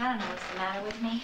I don't know what's the matter with me.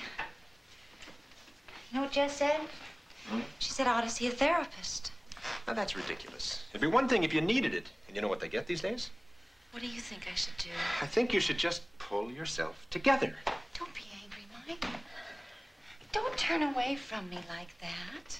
You know what Jess said? Hmm? She said I ought to see a therapist. Now, that's ridiculous. It'd be one thing if you needed it. And you know what they get these days? What do you think I should do? I think you should just pull yourself together. Don't be angry, Mike. Don't turn away from me like that.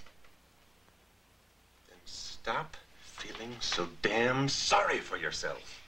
Then stop feeling so damn sorry for yourself.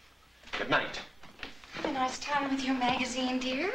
Good night. Have a nice time with your magazine, dear.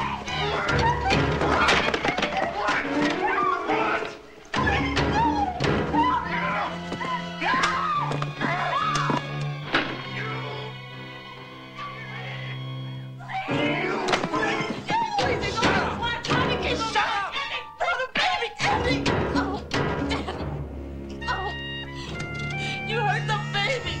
You hurt the baby.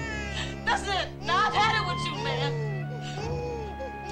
That's it. Now I've had it with you, man.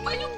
Will you?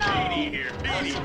Petey here, Petey.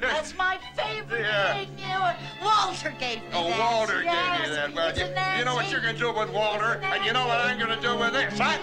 That's my favorite Yeah. thing. You Walter gave me Oh, that. Walter yes. gave you that. Well, you, you know what you're going to do with Walter, and you know what I'm going to do with this, huh?